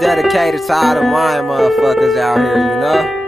made it tired of lying motherfuckers out here, you know?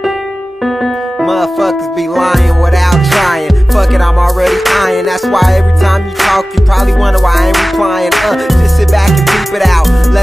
Motherfuckers be lying without trying. Fuck it, I'm already eyeing. That's why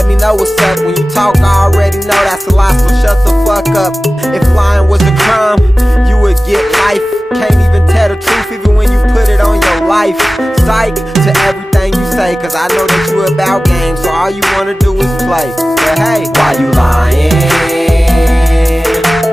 Let me know what's up. When you talk, I already know that's a lie, so shut the fuck up. If lying was a crime, you would get life. Can't even tell the truth, even when you put it on your life. Psych to everything you say, cause I know that you about games, so all you wanna do is play. But hey, why you lying?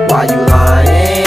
Why you lying?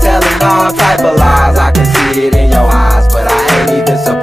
Telling all type of lies, I can see it in your eyes, but I ain't even surprised,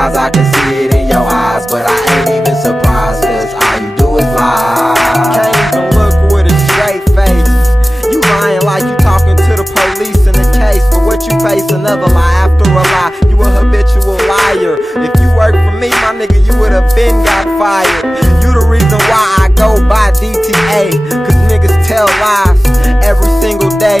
you face another lie after a lie. You a habitual liar. If you work for me, my nigga, you would've been got fired. You the reason why I go by DTA, cause niggas tell lies every single day.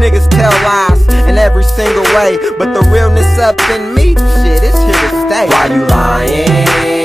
Niggas tell lies in every single way, but the realness up in me, shit, it's here to stay. Why you lying?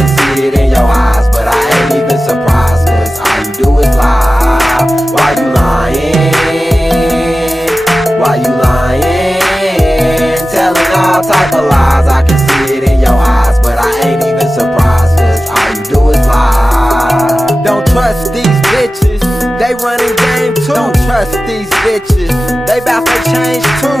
Why you lying? Telling all type of lies, I can see it in your eyes, but I ain't even surprised, cause all you do is lie. Don't trust these bitches, they running game too. Don't trust these bitches, they bout to change too.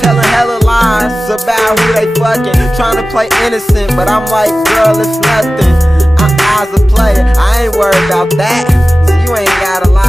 Telling hella lies about who they fucking. Trying to play innocent, but I'm like, girl, it's nothing. I'm eyes a player, I ain't worried about that. So you ain't gotta lie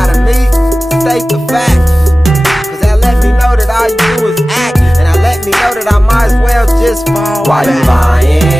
just fall Why back. you lying?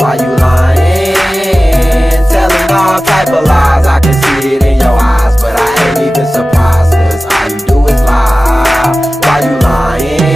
Why you lying? Telling all type of lies, I can see it in your eyes, but I ain't even surprised, cause all you do is lie. Why you lying?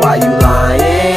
Why you lying?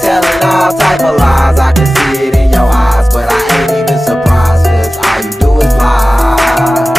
Telling all type of lies, I can see it in your eyes, but I ain't even surprised, cause all you do is lie.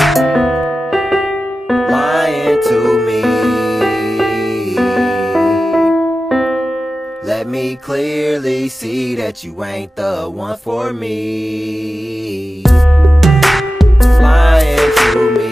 Lying to me. Me clearly see that you ain't the one for me. Lying to me.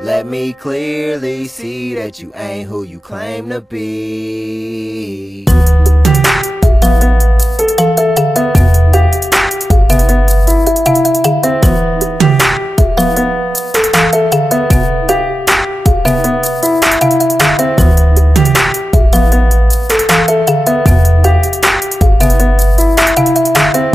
Let me clearly see that you ain't who you claim to be.